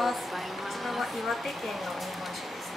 手県の日本酒です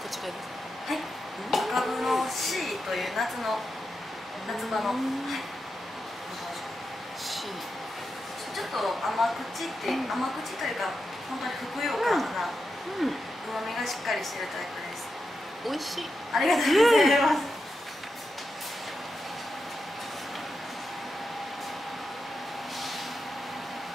こちら。ですはい赤部の C という夏の夏場の、ちょっと甘口って、うん甘口というか本当にふくよかな。うん。うまみがしっかりしてるタイプです。美味しいありがとうございます、はい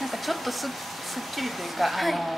なんかちょっとすすっきりというか、はい。あの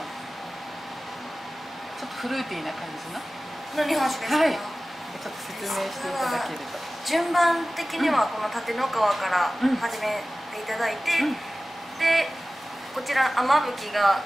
ちょっとフルーティーな感じの？の日本酒ですか、はい。ちょっと説明していただけると順番的にはこの立の川からうん。始めていただいて、うん。でこちら雨吹きが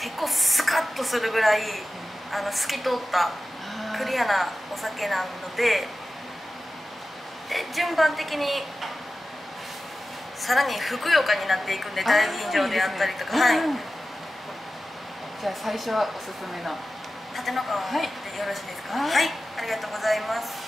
結構スカッとするぐらいあの透き通ったクリアなお酒なのでで順番的にさらにふくよかになっていくんで大吟醸であったりとか。はい。うん。じゃあ最初はおすすめの。立の川でよろしいですか？は、はい。いありがとうござい。ます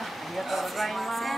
ありがとうございます。すい。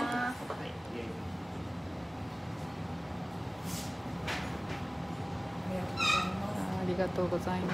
ありがとうございます。ありがとうございま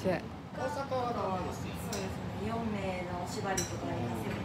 す。じゃあ大阪はそうですね。4名の縛りとかありますよね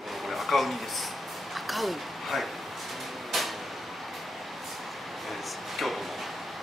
これ赤海です。赤海はい。えー京都の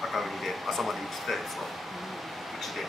赤海で朝まで生きてたやつをうちで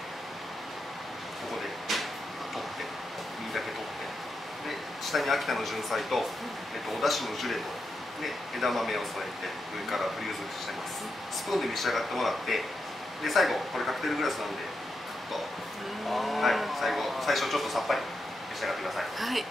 ここで取って身だけ取ってで下に秋田の純菜と、えっとお出汁のジュレとで枝豆を添えて上からフリューズしてます。スプーンで召し上がってもらってで最後これカクテルグラスなんでカッとはい最後最初ちょっとさっぱり召し上がってください。はい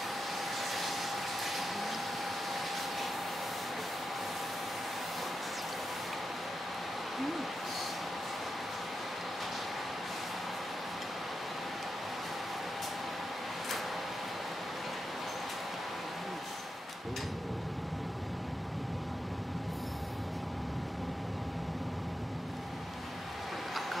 赤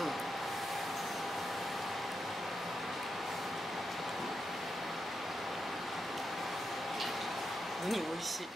海ウニ美味しいち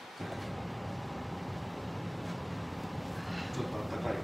ょっと暖かい。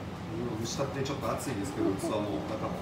蒸したってちょっと暑いですけど、器も中も。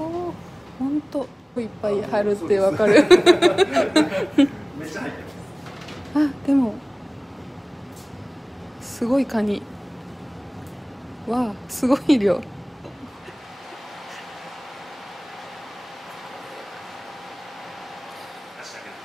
おお本当いっぱい入るってわかる。あでもすごいカニわあすごい量確か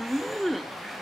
に。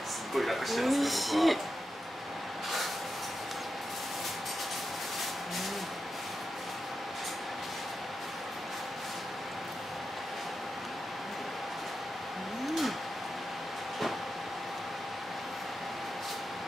すっごい楽してますね、美味しい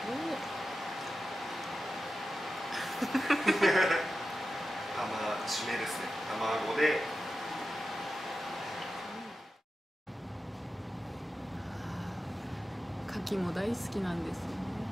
僕は。玉 締めですね。卵で。牡蠣も大好きなんです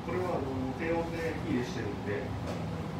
これはあの低温で火入れしてるんで、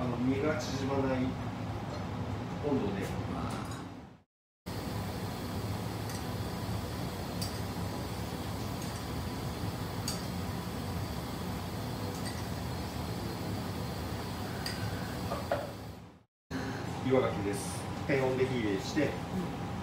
あの身が縮まない温度で。岩牡蠣です。低温で火入れして、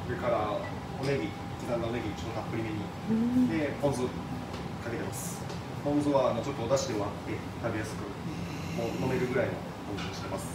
それからおネギ、刻んだおネギちょっとたっぷりめに。で、ポン酢かけてます。ポン酢はあのちょっとお出汁で割って食べやすく、もう飲めるぐらいのポン酢にしてます。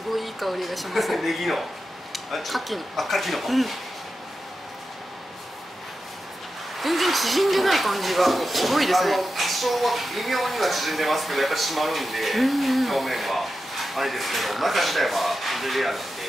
すごいいい香りがします、ね、ネギの。牡蠣の。あ牡蠣の、うん、全然縮んでない感じがすごいですね。多少は微妙には縮んでますけどやっぱり締まるんで、うんうん、表面は。あれですけど中自体はレアなんで。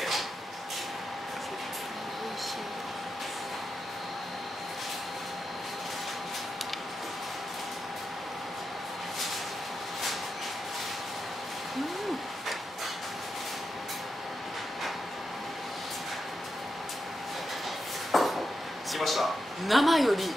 着きました。生より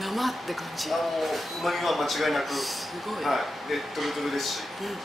生って感じ。あのうまみは間違いなくすごい、はい。でトゥルトゥルですし。うん。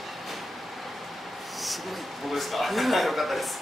すごい。本当ですか、うん。よかったです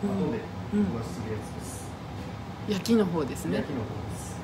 ちょっと後でうんお出しするやつです、焼きの方ですね。焼きの方です、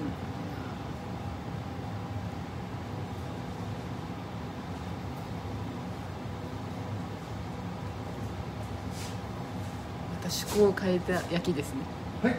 また趣向を変えた焼きですね。はい。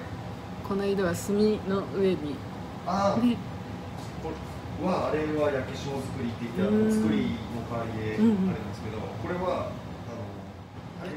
この間は炭の上に。ああねこれはあれは焼き霜作りって言ってあうん。の作りの代わりであれうんうんなんですけど、これはあのあれ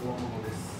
上物です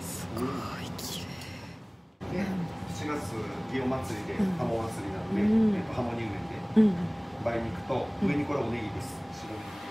すごい綺麗で7月祇園祭りでうん。ハモ祭りなので、うん。えっと、ハモ入麺でうん。梅肉と上にこれおネギです。白ネギ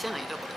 見せない？だこれ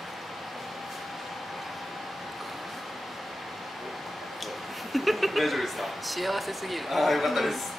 大丈夫ですか？幸せすぎる。ああよかったです。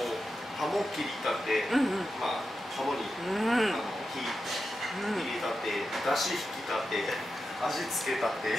もうハモ切りたって、うんうん。まあハモに、うん。あの火うん入れたってだし引きたって味付けたって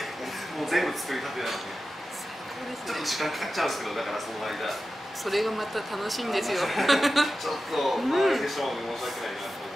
もう全部作りたてなので最高ですちょっとね時間かかっちゃうんですけどだからその間。それがまた楽しいんですよ。ちょっとまうので申し訳ないなと思いま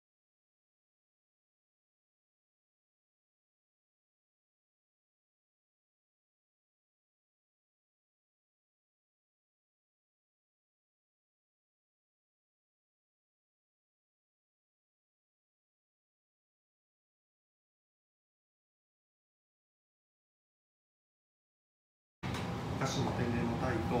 す昔の天然の鯛と、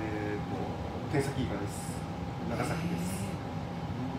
えー、と天崎イカです。長崎です。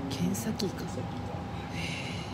剣先イカ。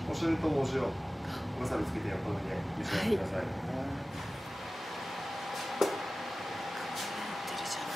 お醤油とお塩。わさびつけてお好みで召し上がってください、てるじゃない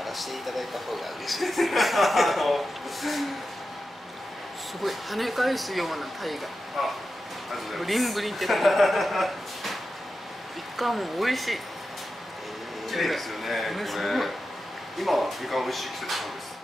荒らしていただいた方が嬉しいです。すごい跳ね返すようなタイがあありがとうブございます。リンブリンって感じ。イカも美味しい。綺麗ですよねうんすごい。これ今はイカ美味しい季節なんです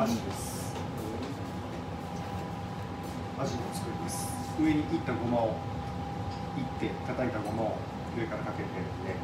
アジですアジの作りです上にいったごまをいって叩いたごまを上からかけてで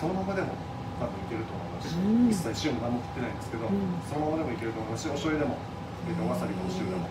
そのままでも多分いけると思いますし、うん一切塩も何も振ってないんですけど、うん。そのままでもいけると思いますしお醤油でも入れておわさびのお塩でも、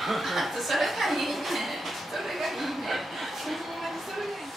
それがいいね。それがいいね。それがいい。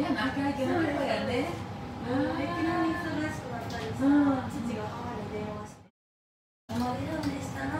ね、仲良くなるからね。いきなり忙しくなったりしたら、父が母に電話して「泊まれるんでしたら、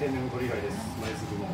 天然の鳥貝です。舞鶴の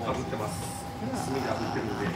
炙ってます。炭で炙ってるんで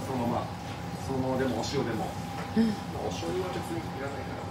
そのまま。そのままでもお塩でも、まあお醤油は別にいらないから。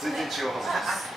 全然違うはずです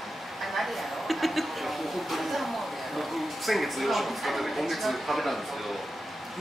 先月洋食使ってて今月食べたんですけど。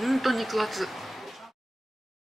本当肉厚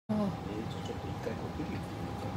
えー、じゃあちょっと一回こっくり言ってみようか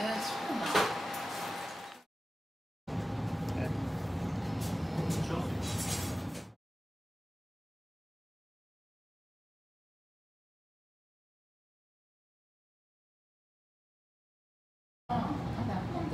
えー、そうなのあ、まだ今度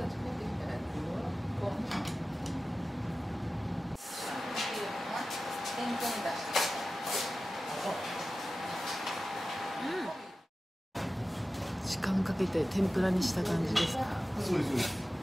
作ってきたらこう天然出して時間かけて天ぷらにした感じですか？そうです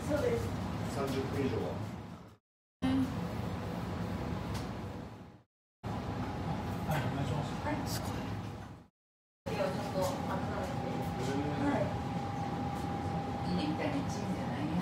そうです。30分以上は。すごいちょっと温めて、はいいいねみたいにチンじゃないね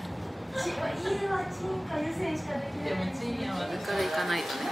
ち家はチンか湯煎しかでもないチンやわ上から行かないとね。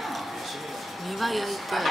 身は焼いてある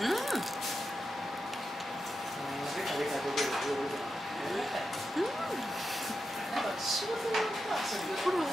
うん。これ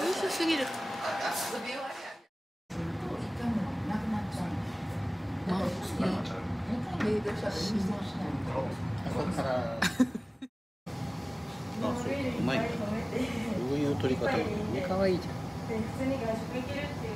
美味しいうまいね どういう取り方？かわいいじゃん。で普通に外食行けるっていう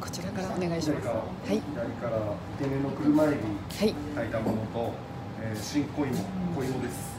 こちらからお願いしまはい。左から天然の車エビはい。炊いたものと、えー、新小芋小芋です。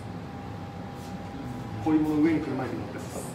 小芋の上に車エビ乗ってます。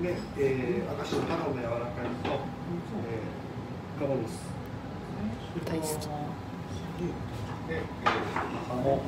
で、えー、赤白肌の柔らかいと、えー、ガバノス。大好き。で、えー、ハモ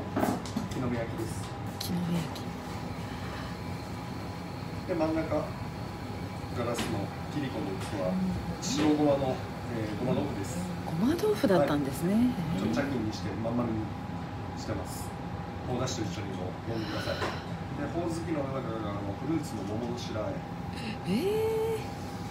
木の芽焼きです。木の芽焼で真ん中ガラスの切り込む器は白ごまの、えー、ごま豆腐です。きごま豆腐だったんですね、ちょっと茶巾にしてまん丸にしてます。おだしと一緒にも飲んでくださいでほおずきの中からあのフルーツの桃の白あえ。え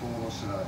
桃の白あ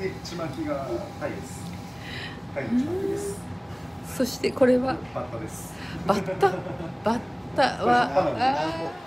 え。でちまきがタイです。タイのちまきです。ー、そしてこれは？バッタです。バッタ？バッタはあ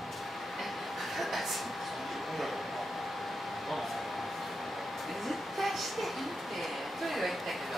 してへんって一人は言ったけど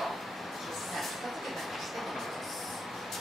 さ片付けなんかしてへんよそう知らんえ彼女絶対してへんの感じやろテレビ見てみて美味しいもう砂糖一切入れてないです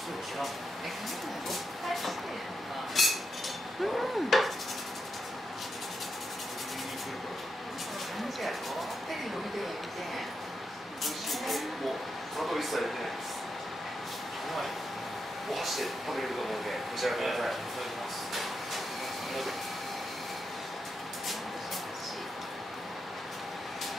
お箸で食べれると思うん。で召し上がってください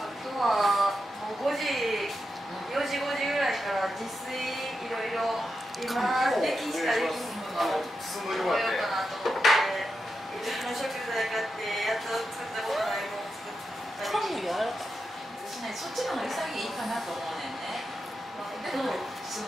あとはもう5時4時5時ぐらいから自炊いろいろ今できしかできんのあがの進ん覚どいてもらってえようかなと思っていろんな食材買ってやっと作ったことないものを作ったりパンも柔らか私ねそっちの方が潔いかなと思うねんねでもそ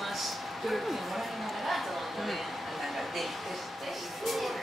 の教育にもらいながらそのなん。か電気消し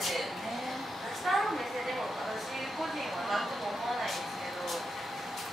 てしてね下の目線でも私個人は何とも思わないん。ですけど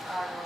あの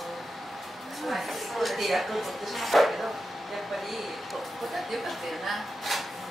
まあそうして役を取ってしまったけどやっぱりこ答えてよかったよな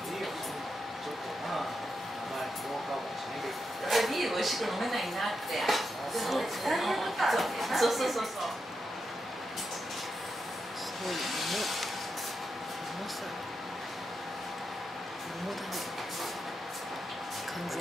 いいよちょっとな甘い農家かもしれん。けどビール美味しく飲めないなってそうダイエットかそうそうそうそうすごいね桃さ桃だね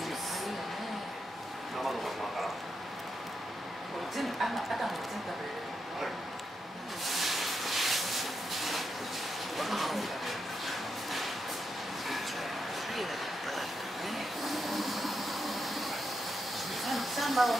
生のままからこれ全部あ頭も全部食べれるはいサンバをね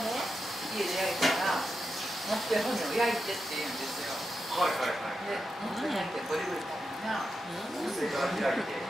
家で焼いたらもっぺ骨を焼いてって言うんですよ。はいはいはい。でもっぺ焼いてボリボリ食べるな上から開いないって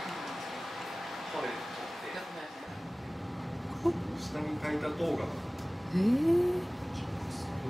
下に書いた動画へえ。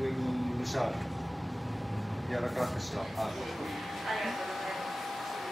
上に蒸しある柔らかくした。あありがとうございます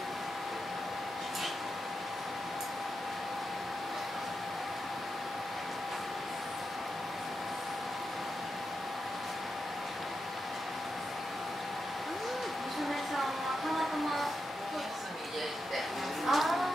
娘さんはたまたま休みでしてあ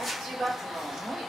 8月の6日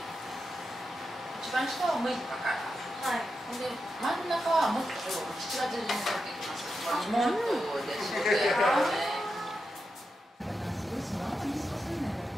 一番下は6日からあはいほんで真ん中はもっと7月中に帰ってきますまあ妹で仕事やからね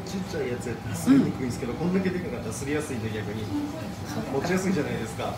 ちっちゃいやつやったらすりにくいんですけど、こんだけでかかったらすりやすいんで逆に持ちやすいじゃないですか。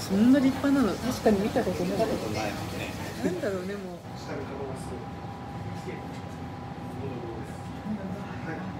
そんな立派なの確かに見たことない。ないもんねなんだろうねもう。下にかぶすと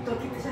ドキッとした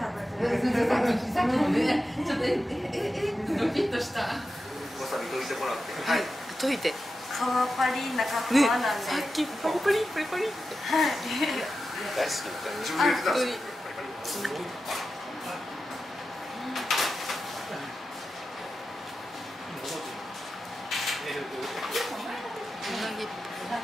さっきもねちょっとええええドキッとした。わさび溶い。てもらってはい。解いて。ね皮パリ中皮さなんで、っきパリパリパリパリ。ってはい。大好きな自分で言ってたん。ですよ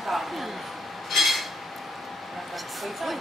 か、なん。か、すごいっ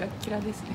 キラキラですね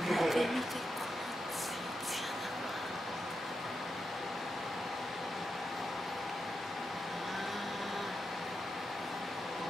見て見てこのツヤツヤ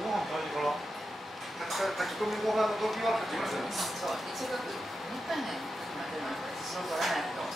ご飯炊いてから炊き込みご飯の時は炊きますそう、までなんか、そう取らないと。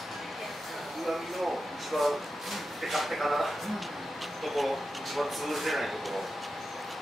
上身の一番テカテカなところ一番潰れてないとこ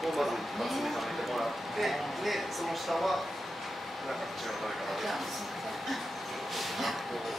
ろをまず一発目食べてもらってでその下はなんか違う食べ方でじゃあ、すみません。こう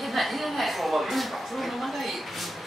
いや、ない、いらない。そのままでいいですかうんそのままでいい。うん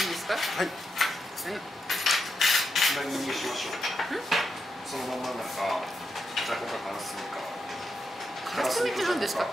いいですかはいはい何にしましょう。そのままなんかじゃこかからすみかからすみって何ですか？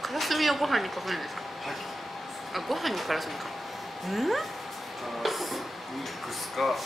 からすみをご飯にかけるんですか？はい。あご飯にからすみか。うん？カラスミックスか。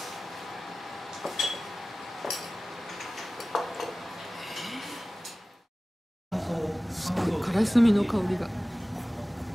すごいからすみの香りが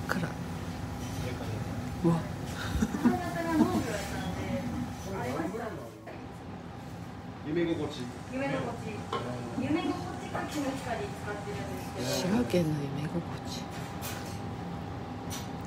からうわ夢心地夢のこち夢のこちかキムチカリ使ってるんですけど滋賀県の夢心地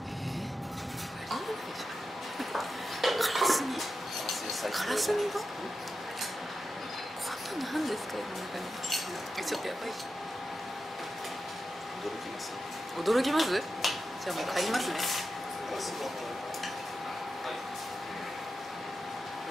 えー、あるでしょからすみからすみが？こんななんですか？世の中にえちょっとやばい。驚きます驚きます？じゃあもう買いますね。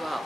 わ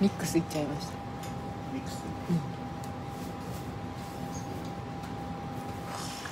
お。ミックスいっちゃいましたミックス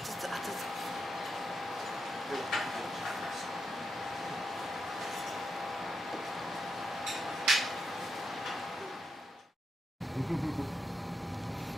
熱々熱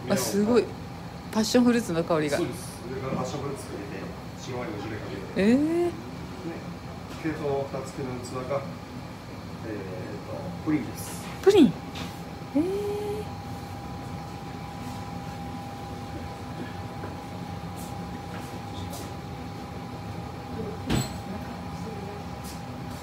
々あすごいパッションフルーツの香りが。そうです。上から発色フルーツて白ワインのジュレかけて。えー、ね。系統の2つ目の器がえー、とプリンです。プリン。えー、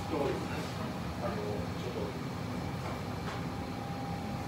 あのちょっと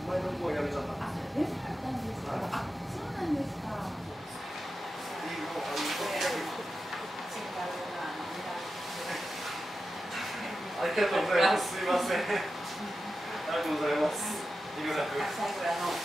前の子はやめちゃったあ、そうなんですか。ありがとうございます。すいません。ありがとうございます。いくらくめちゃ朝倉の食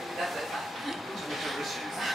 べてください。めちゃ嬉しいです。め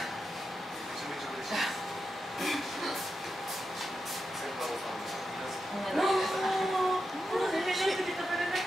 ちゃめちゃ嬉しいです。千太郎さんも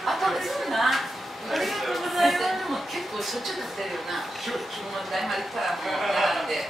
あ、食べそうな。ありがとうございます。でも結構しょっちゅう食べてるよな。もう大丸からもう並んで。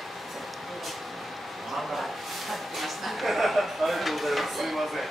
ました。ありがとうございます。すみません。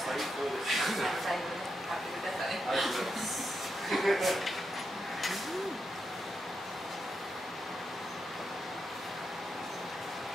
最高です。最後に買ってください。ありがとうございます。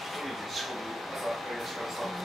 一人で仕込む朝やりしからさ、終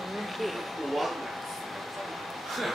わんないですね。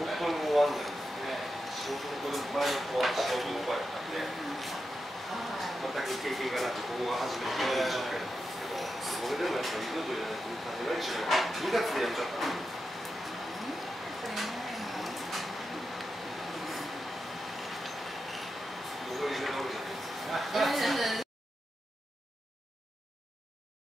本当に終わんないですね。仕事の子で前の子は仕事の子やったんで、全く経験がなく、ここが初めての状態なんですけど、それでもやっぱり二度とやらないと、2月でやめちゃったんで。